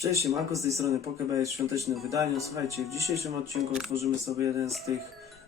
Cześć, Marko z tej strony Pokebase w świątecznym wydaniu. Słuchajcie, w dzisiejszym odcinku otworzymy sobie jeden z tych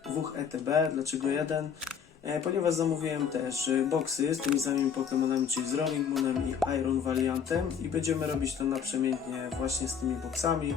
dwóch ETB. Dlaczego jeden? E, ponieważ zamówiłem też e, boxy z tymi samymi Pokemonami, czyli z Rolling Moonem i Iron Valiantem i będziemy robić to naprzemiennie właśnie z tymi boxami.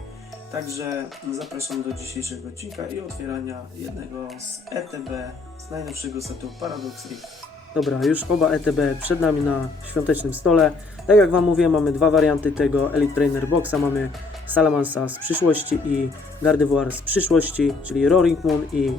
Także zapraszam do dzisiejszego odcinka i otwierania jednego z ETB z najnowszego setu Paradox Rift. Dobra, już oba ETB przed nami na świątecznym stole. Tak jak Wam mówię, mamy dwa warianty tego Elite Trainer Boxa. Mamy Salamansa z przyszłości i Gardevoir z przyszłości, czyli Roaring Moon i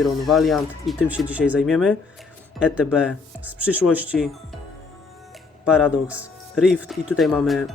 Iron Valiant i tym się dzisiaj zajmiemy. ETB z przyszłości, Paradox Rift i tutaj mamy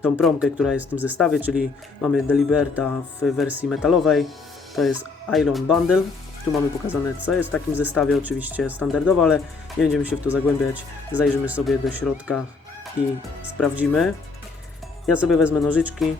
tą promkę, która jest w tym zestawie, czyli mamy Deliberta w wersji metalowej, to jest Iron Bundle. Tu mamy pokazane co jest w takim zestawie, oczywiście standardowo, ale nie będziemy się w to zagłębiać. Zajrzymy sobie do środka i sprawdzimy. Ja sobie wezmę nożyczki,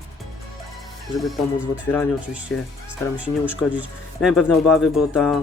żeby pomóc w otwieraniu. Oczywiście staramy się nie uszkodzić. Miałem pewne obawy, bo ta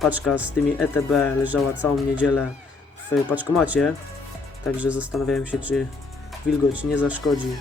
paczka z tymi ETB leżała całą niedzielę w paczkomacie. Także zastanawiałem się, czy wilgoć nie zaszkodzi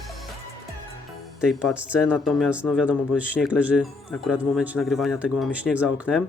tej paczce. Natomiast, no wiadomo, bo śnieg leży akurat w momencie nagrywania tego mamy śnieg za oknem.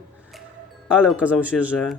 Ale okazało się, że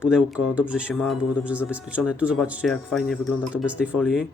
pudełko dobrze się ma, było dobrze zabezpieczone. Tu zobaczcie, jak fajnie wygląda to bez tej folii.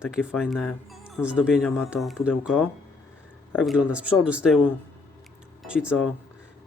Takie fajne zdobienia ma to pudełko. Tak wygląda z przodu, z tyłu. Ci, co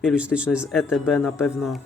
mieli styczność z ETB, na pewno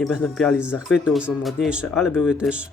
nie będą piali z zachwytu, są ładniejsze, ale były też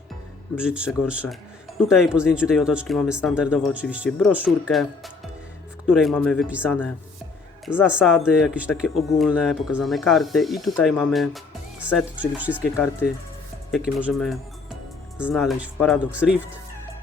brzydsze, gorsze. Tutaj po zdjęciu tej otoczki mamy standardowo oczywiście broszurkę, w której mamy wypisane zasady, jakieś takie ogólne, pokazane karty i tutaj mamy set, czyli wszystkie karty, jakie możemy znaleźć w Paradox Rift.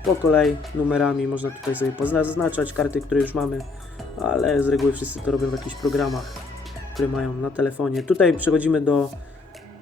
Po kolei numerami można tutaj sobie pozaznaczać karty, które już mamy, ale z reguły wszyscy to robią w jakichś programach, które mają na telefonie. Tutaj przechodzimy do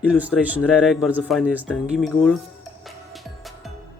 Illustration Rarek, bardzo fajny jest ten Gimmighoul.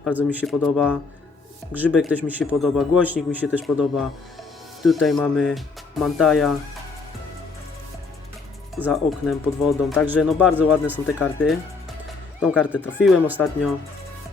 Bardzo mi się podoba. Grzybek też mi się podoba, głośnik mi się też podoba. Tutaj mamy Mantaja za oknem, pod wodą. Także no bardzo ładne są te karty. Tą kartę trafiłem ostatnio.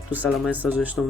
Tu Salamesa zresztą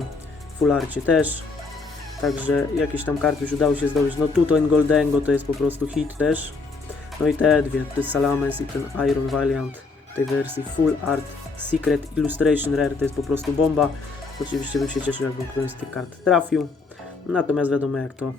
w Fularcie też. Także jakieś tam karty już udało się zdobyć. No tu ten Goldengo to jest po prostu hit też. No i te dwie, to jest Salamence i ten Iron Valiant tej wersji Full Art Secret Illustration Rare to jest po prostu bomba. Oczywiście bym się cieszył, jakbym którąś z tych kart trafił. Natomiast wiadomo jak to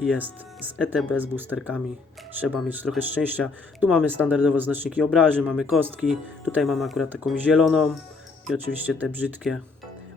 jest z ETB, z boosterkami. Trzeba mieć trochę szczęścia. Tu mamy standardowo znaczniki obraży, mamy kostki. Tutaj mamy akurat taką zieloną. I oczywiście te brzydkie,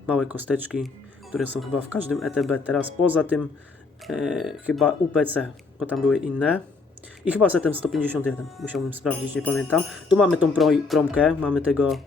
małe kosteczki, które są chyba w każdym ETB. Teraz poza tym e, chyba UPC, bo tam były inne. I chyba setem 151, musiałbym sprawdzić, nie pamiętam. Tu mamy tą pro, promkę, mamy tego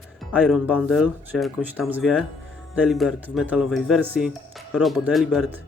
Iron Bundle, czy jakąś tam zwie. Delibert w metalowej wersji, Robo Delibert,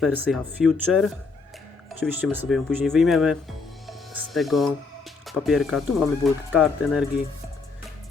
wersja Future. Oczywiście my sobie ją później wyjmiemy z tego papierka. Tu mamy bulk kart energii,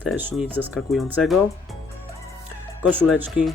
też nic zaskakującego. Koszuleczki,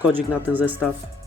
kodzik na ten zestaw.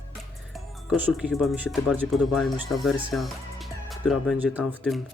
Koszulki chyba mi się te bardziej podobają niż ta wersja, która będzie tam w tym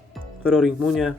Roaring Moonie.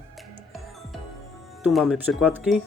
Tu mamy przekładki.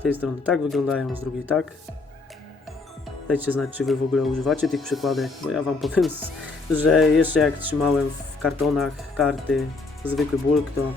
Z tej strony tak wyglądają, z drugiej tak. Dajcie znać, czy Wy w ogóle używacie tych przekładek, bo ja Wam powiem, że jeszcze jak trzymałem w kartonach karty zwykły bulk, to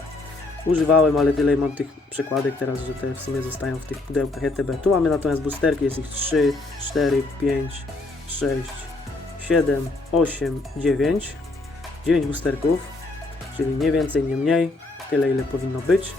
używałem, ale tyle mam tych przekładek teraz, że te w sumie zostają w tych pudełkach ETB. Tu mamy natomiast boosterki, jest ich 3, 4, 5, 6, 7, 8, 9. 9 boosterków, czyli nie więcej, nie mniej, tyle ile powinno być.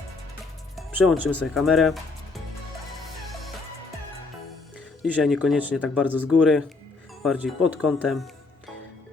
Przełączymy sobie kamerę. Dzisiaj niekoniecznie tak bardzo z góry, bardziej pod kątem,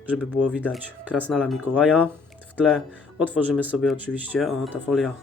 żeby było widać krasnala Mikołaja w tle. Otworzymy sobie oczywiście, o ta folia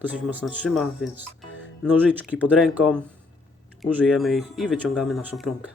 dosyć mocno trzyma, więc nożyczki pod ręką, użyjemy ich i wyciągamy naszą promkę.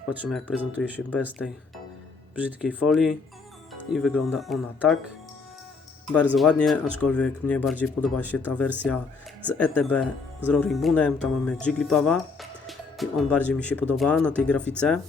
Zobaczymy jak prezentuje się bez tej brzydkiej folii i wygląda ona tak. Bardzo ładnie, aczkolwiek mnie bardziej podoba się ta wersja z ETB z Roaring Moonem. Tam mamy Jigglypuff'a on bardziej mi się podoba na tej grafice.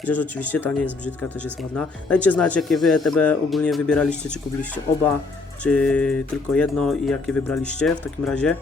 Chociaż oczywiście ta nie jest brzydka, też jest ładna. Dajcie znać, jakie wy ETB ogólnie wybieraliście, czy kupiliście oba, czy tylko jedno i jakie wybraliście w takim razie.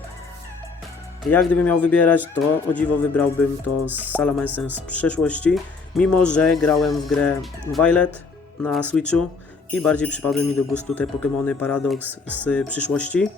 Ja gdybym miał wybierać, to o dziwo wybrałbym to z Salamensem z przeszłości Mimo, że grałem w grę Violet na Switchu i bardziej przypadły mi do gustu te Pokémony Paradox z przyszłości.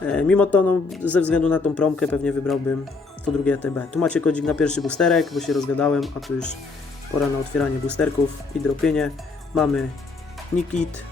E, Mimo to, no, ze względu na tą promkę pewnie wybrałbym to drugie ETB. Tu macie kodzik na pierwszy boosterek, bo się rozgadałem, a tu już pora na otwieranie boosterków i dropienie. Mamy Nikit,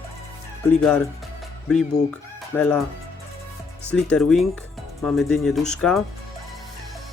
Gligar, Blibuk, Mela, Slitterwing, mamy Dynię Duszka,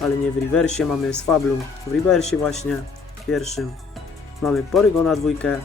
ale nie w rewersie, mamy Swablum w rewersie właśnie, pierwszym. Mamy Porygona dwójkę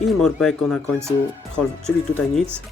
i Morpeko na końcu Holm, czyli tutaj nic.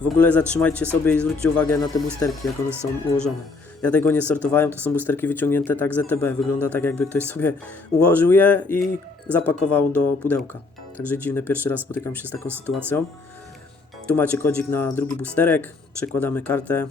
W ogóle zatrzymajcie sobie i zwróćcie uwagę na te boosterki, jak one są ułożone. Ja tego nie sortowałem, to są boosterki wyciągnięte tak z ETB. Wygląda tak, jakby ktoś sobie ułożył je i zapakował do pudełka. Także dziwne, pierwszy raz spotykam się z taką sytuacją. Tu macie kodzik na drugi boosterek. Przekładamy kartę.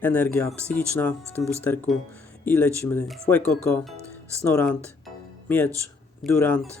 Energia psychiczna w tym boosterku i lecimy Fuecoco, Snorant, Miecz, Durant,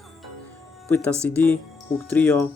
płyta CD, Hook Trio,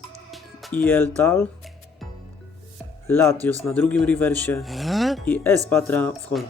IL-Tal, Latios na drugim rewersie i S-Patra w holo.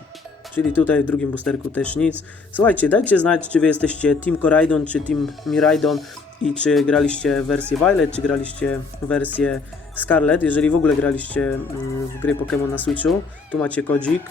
Czyli tutaj w drugim boosterku też nic. Słuchajcie, dajcie znać, czy wy jesteście Team Coraidon, czy Team Miraidon i czy graliście wersję Violet, czy graliście wersję Scarlet. Jeżeli w ogóle graliście mm, w gry Pokémon na Switchu, tu macie kodzik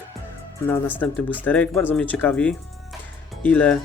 na następny boosterek. Bardzo mnie ciekawi, ile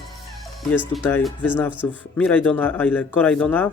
jest tutaj wyznawców Miraidona, a ile Coraidona.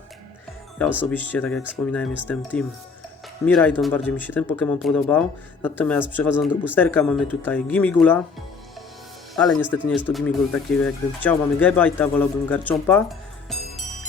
Ja osobiście, tak jak wspominałem, jestem Team Miraidon, bardziej mi się ten Pokémon podobał. Natomiast przechodząc do boosterka, mamy tutaj Gimigula, ale niestety nie jest to Gimigul takiego jakbym chciał. Mamy Gebite'a, wolałbym Garchompa,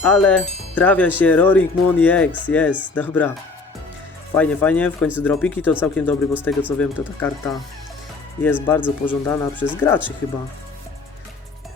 ale trafia się Roaring Moon EX, jest, dobra. Fajnie, fajnie, w końcu dropik i to całkiem dobry, bo z tego co wiem, to ta karta jest bardzo pożądana przez graczy chyba.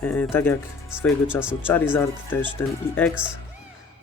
E, tak jak swojego czasu Charizard, też ten EX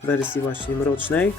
w wersji właśnie mrocznej,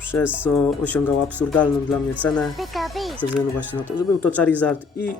przez co osiągał absurdalną dla mnie cenę, ze względu właśnie na to, że był to Charizard i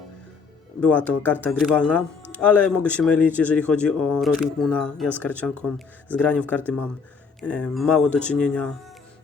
była to karta grywalna, ale mogę się mylić, jeżeli chodzi o Roaring Moona, ja z karcianką, z graniem w karty mam e, mało do czynienia,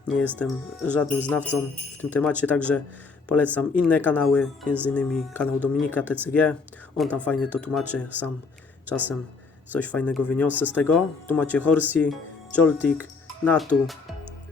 nie jestem żadnym znawcą w tym temacie, także polecam inne kanały, między innymi kanał Dominika TCG, on tam fajnie to tłumaczy, sam czasem coś fajnego wyniosę z tego. Tu macie Horsey, Joltik, Natu,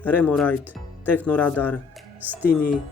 Remorite, Technoradar, Stini,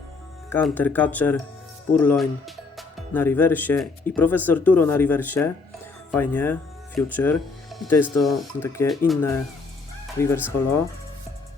Counter Catcher, Purloin na rewersie i Profesor Turo na rewersie. Fajnie, Future. I to jest to takie inne reverse holo,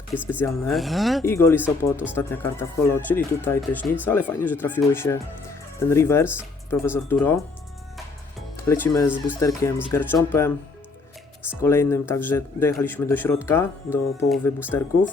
takie specjalne. I Goli Sopot, ostatnia karta w holo, czyli tutaj też nic, ale fajnie, że trafiło się ten reverse, Profesor Turo. Lecimy z boosterkiem z Garchompem, z kolejnym, także dojechaliśmy do środka, do połowy boosterków.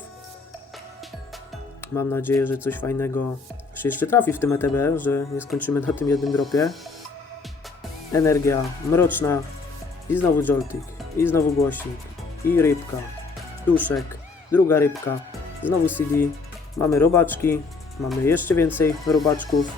Mam nadzieję, że coś fajnego się jeszcze trafi w tym ETB, że nie skończymy na tym jednym dropie. Energia mroczna i znowu Joltik, i znowu głośnik, i rybka, duszek, druga rybka, znowu CD, mamy robaczki, mamy jeszcze więcej robaczków,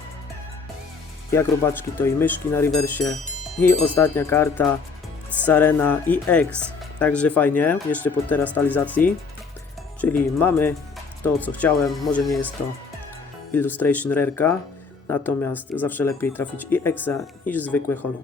jak robaczki to i myszki na rewersie i ostatnia karta Sarena i X, także fajnie, jeszcze po terastalizacji, czyli mamy to co chciałem, może nie jest to Illustration Rareka, natomiast zawsze lepiej trafić i Exa niż zwykłe holo.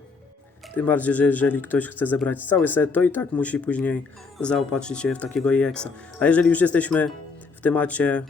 Tym bardziej, że jeżeli ktoś chce zebrać cały set, to i tak musi później zaopatrzyć się w takiego EXa. A jeżeli już jesteśmy w temacie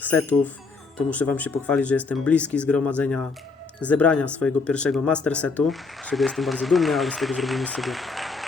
setów, to muszę Wam się pochwalić, że jestem bliski zgromadzenia, zebrania swojego pierwszego master setu, z czego jestem bardzo dumny, ale z tego zrobimy sobie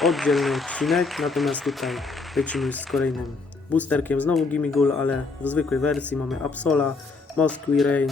oddzielny odcinek. Natomiast tutaj lecimy z kolejnym boosterkiem, znowu Gimigul, ale w zwykłej wersji mamy Absola, Mosquito Rain,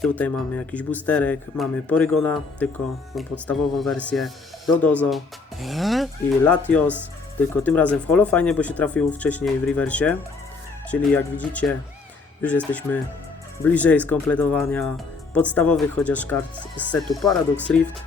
Tutaj mamy jakiś boosterek, mamy Porygona, tylko tą podstawową wersję, Dodozo i Latios, tylko tym razem w holo fajnie, bo się trafił wcześniej w rewersie, czyli jak widzicie już jesteśmy bliżej skompletowania podstawowych chociaż kart z setu Paradox Rift.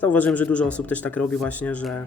Zauważyłem, że dużo osób też tak robi właśnie, że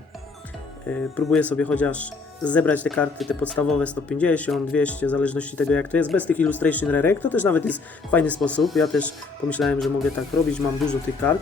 y, próbuje sobie chociaż zebrać te karty, te podstawowe 150, 200, w zależności tego jak to jest, bez tych illustration rarek, to też nawet jest fajny sposób. Ja też pomyślałem, że mogę tak robić, mam dużo tych kart.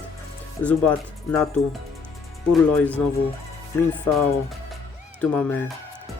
Zubat, Natu, Purloy znowu, Minfao, tu mamy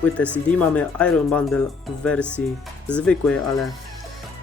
płytę CD, mamy Iron Bundle w wersji zwykłej, ale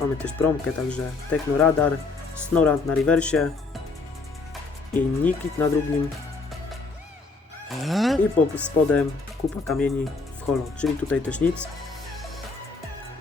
mamy też promkę, także Techno Radar, Snorant na rewersie i Nikit na drugim. I pod spodem kupa kamieni w holo, czyli tutaj też nic.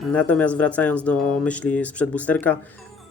Natomiast wracając do myśli sprzed boosterka,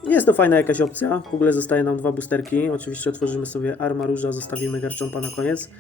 jest to fajna jakaś opcja. W ogóle zostaje nam dwa boosterki. Oczywiście otworzymy sobie Arma Róża, zostawimy Garchompa na koniec.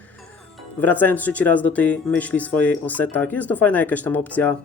Wracając trzeci raz do tej myśli swojej o setach, jest to fajna jakaś tam opcja.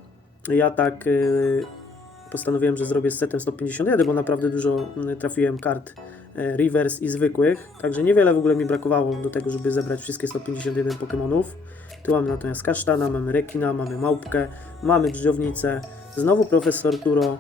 Ja tak yy, postanowiłem, że zrobię z setem 151, bo naprawdę dużo yy, trafiłem kart yy, reverse i zwykłych. Także niewiele w ogóle mi brakowało do tego, żeby zebrać wszystkie 151 Pokémonów. Tu mamy natomiast kasztana, mamy rekina, mamy małpkę, mamy dżdżownicę, znowu profesor Turo,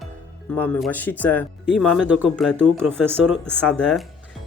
mamy łasicę i mamy do kompletu profesor Sadę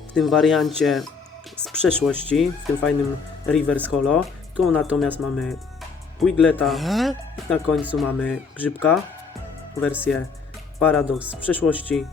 w tym wariancie z przeszłości, w tym fajnym reverse holo. Tu natomiast mamy Wigleta i na końcu mamy Grzybka, wersję Paradox z przeszłości.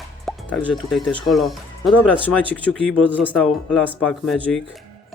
Także tutaj też holo. No dobra, trzymajcie kciuki, bo został Last Pack Magic,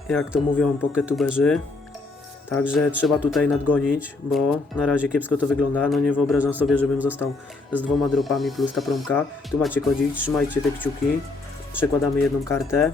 jak to mówią poketuberzy. Także trzeba tutaj nadgonić, bo na razie kiepsko to wygląda. No nie wyobrażam sobie, żebym został z dwoma dropami plus ta promka. Tu macie kodzik, trzymajcie te kciuki. Przekładamy jedną kartę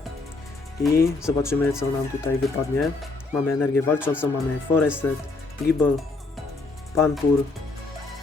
i zobaczymy co nam tutaj wypadnie. Mamy energię walczącą, mamy Forested, Gibble, Panpur,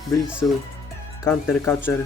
Blitzu, Counter Catcher,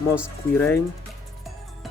Mosk Rain,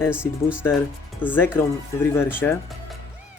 Acid Booster, Zekrom w reversie.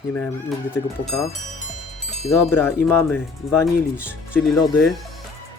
Nie miałem nigdy tego poka. Dobra, i mamy Vanillish, czyli lody,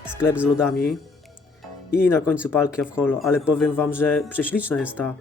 sklep z lodami i na końcu palkia w holo, ale powiem Wam, że prześliczna jest ta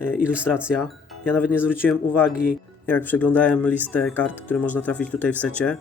e, ilustracja. Ja nawet nie zwróciłem uwagi, jak przeglądałem listę kart, które można trafić tutaj w secie.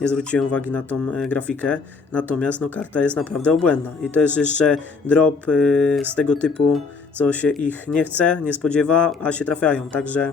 Nie zwróciłem uwagi na tą e, grafikę, natomiast no, karta jest naprawdę obłędna. I to jest jeszcze drop e, z tego typu, co się ich nie chce, nie spodziewa, a się trafiają, także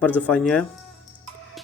bardzo fajnie.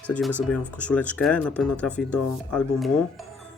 Wsadzimy sobie ją w koszuleczkę, na pewno trafi do albumu,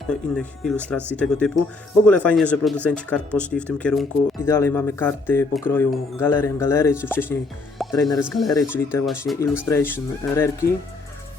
do innych ilustracji tego typu. W ogóle fajnie, że producenci kart poszli w tym kierunku i dalej mamy karty pokroju Galerian Galery, czy wcześniej Trainers Galery, czyli te właśnie Illustration Rareki,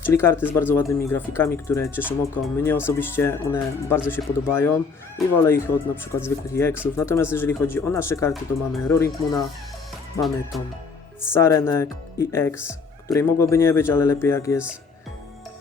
czyli karty z bardzo ładnymi grafikami, które cieszą oko. Mnie osobiście one bardzo się podobają i wolę ich od na przykład zwykłych EX-ów. Natomiast jeżeli chodzi o nasze karty, to mamy Roaring Moona, mamy tą Sarenek EX, której mogłoby nie być, ale lepiej jak jest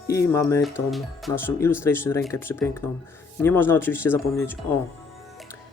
i mamy tą naszą illustration rękę przepiękną. Nie można oczywiście zapomnieć o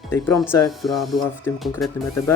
tej promce, która była w tym konkretnym ETB.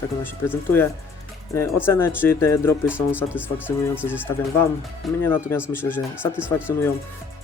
Tak ona się prezentuje. E, Ocenę, czy te dropy są satysfakcjonujące, zostawiam Wam. Mnie natomiast myślę, że satysfakcjonują.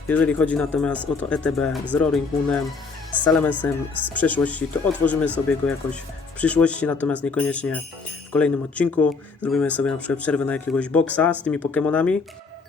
Jeżeli chodzi natomiast o to ETB z Roaring Moonem, z Salamensem z przeszłości, to otworzymy sobie go jakoś w przyszłości, natomiast niekoniecznie w kolejnym odcinku. Zrobimy sobie na przykład przerwę na jakiegoś boxa z tymi Pokémonami.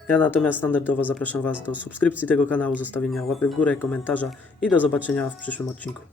Ja natomiast standardowo zapraszam Was do subskrypcji tego kanału, zostawienia łapy w górę, komentarza i do zobaczenia w przyszłym odcinku.